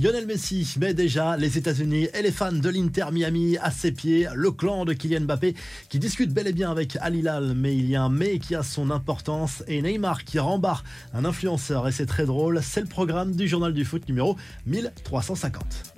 Lionel Messi met déjà les États-Unis et les fans de l'Inter Miami à ses pieds. Le clan de Kylian Mbappé qui discute bel et bien avec Al Hilal, mais il y a un mais qui a son importance. Et Neymar qui rembarre un influenceur et c'est très drôle. C'est le programme du journal du foot numéro 1350.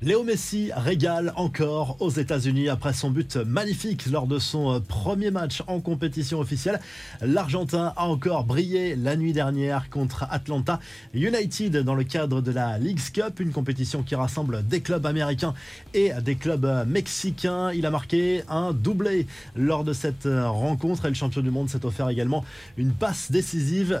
Léo Messi régale encore aux États-Unis après son but magnifique lors de son euh, premier match en compétition officielle. L'Argentin a encore brillé la nuit dernière contre Atlanta United dans le cadre de la League's Cup, une compétition qui rassemble des clubs américains et des clubs mexicains. Il a marqué un doublé lors de cette euh, rencontre et le champion du monde s'est offert également une passe décisive.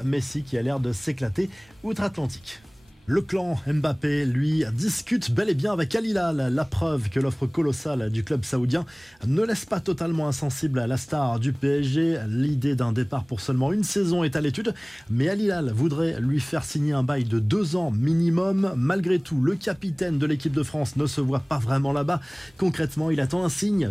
Messi qui a l'air de s'éclater outre-Atlantique. Le clan Mbappé, lui, discute bel et bien avec Al Hilal, la preuve que l'offre colossale du club saoudien ne laisse pas totalement insensible à la star du PSG. L'idée d'un départ pour seulement une saison est à l'étude, mais Al Hilal voudrait lui faire signer un bail de deux ans minimum. Malgré tout, le capitaine de l'équipe de France ne se voit pas vraiment là-bas. Concrètement, il attend un signe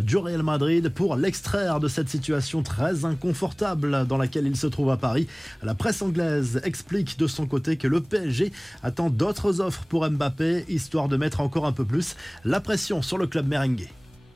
du Real Madrid pour l'extraire de cette situation très inconfortable dans laquelle il se trouve à Paris. La presse anglaise explique de son côté que le PSG attend d'autres offres pour Mbappé, histoire de mettre encore un peu plus la pression sur le club merengue.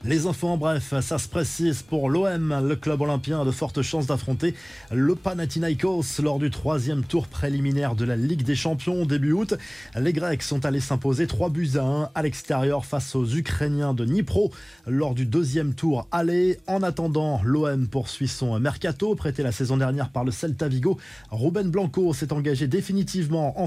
Les enfants, bref, ça se précise pour l'OM. Le club olympien a de fortes chances d'affronter le Panathinaikos lors du troisième tour préliminaire de la Ligue des Champions début août. Les Grecs sont allés s'imposer 3 buts à 1 à l'extérieur face aux Ukrainiens de Dnipro lors du deuxième tour aller. En attendant, l'OM poursuit son mercato prêté la saison dernière par le Celta Vigo. Ruben Blanco s'est engagé définitivement en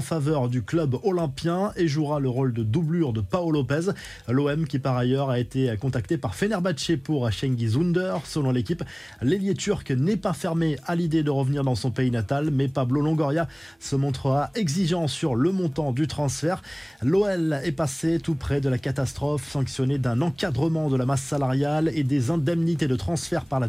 faveur du club olympien et jouera le rôle de doublure de Paolo Lopez. L'OM qui par ailleurs a été contacté par Fenerbahce pour Schengi Zunder. Selon l'équipe, l'ailier turc n'est pas fermé à l'idée de revenir dans son pays natal, mais Pablo Longoria se montrera exigeant sur le montant du transfert. L'OL est passé tout près de la catastrophe, sanctionné d'un encadrement de la masse salariale et des indemnités de transfert par la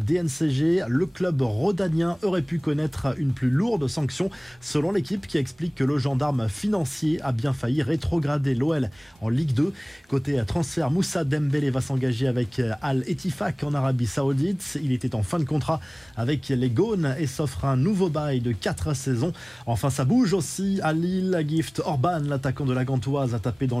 DNCG. Le club rhodanien aurait pu connaître une plus lourde sanction, selon l'équipe qui explique que le gendarme financier a bien failli rétrograder l'OL en Ligue 2. Côté transfert, Moussa Dembélé va s'engager avec Al Etifak en Arabie Saoudite. Il était en fin de contrat avec les Gaunes et s'offre un nouveau bail de 4 saisons. Enfin, ça bouge aussi à Lille. Gift Orban, l'attaquant de la Gantoise, a tapé dans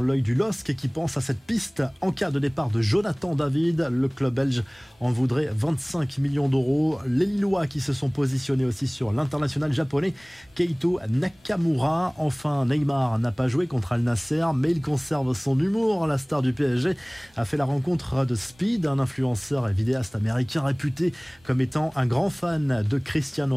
l'œil du LOSC qui pense à cette piste en cas de départ de Jonathan David. Le club belge en voudrait 25 millions d'euros. Les Lillois qui se sont positionnés aussi sur l'international japonais Keito Nakamura. Enfin, Neymar n'a pas joué contre Al Nasser, mais il conserve son humour. La star du PSG a fait la rencontre de d'un influenceur et vidéaste américain réputé comme étant un grand fan de Cristiano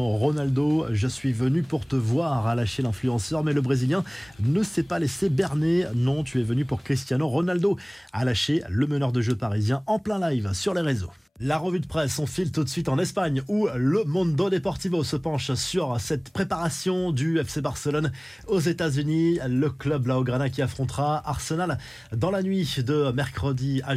Ronaldo. Je suis venu pour te voir, a lâché l'influenceur, mais le Brésilien ne s'est pas laissé berner. Non, tu es venu pour Cristiano Ronaldo, a lâché le meneur de jeu parisien en plein live sur les réseaux. La revue de presse, on file tout de suite en Espagne où le Mondo Deportivo se penche sur cette préparation du FC Barcelone aux États-Unis. Le club Laograna qui affrontera Arsenal dans la nuit de mercredi à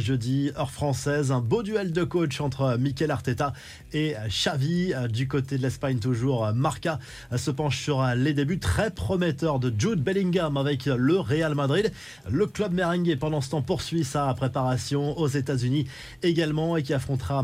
jeudi, heure française. Un beau duel de coach entre Mikel Arteta et Xavi. Du côté de l'Espagne, toujours, Marca se penche sur les débuts très prometteurs de Jude Bellingham avec le Real Madrid. Le club merengue, pendant ce temps, poursuit sa préparation aux États-Unis également et qui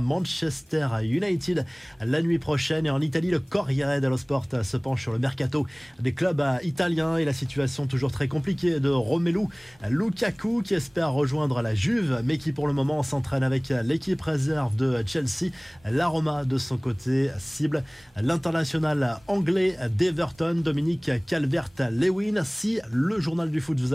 Manchester United la nuit prochaine. Et en Italie, le Corriere dello Sport se penche sur le mercato des clubs italiens et la situation toujours très compliquée de Romelu Lukaku qui espère rejoindre la Juve, mais qui pour le moment s'entraîne avec l'équipe réserve de Chelsea. La Roma de son côté cible l'international anglais d'Everton, Dominique Calvert-Lewin. Si le journal du foot vous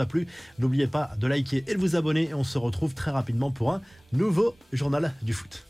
a plu, n'oubliez pas de liker et de vous abonner. Et on se retrouve très rapidement pour un nouveau journal du foot.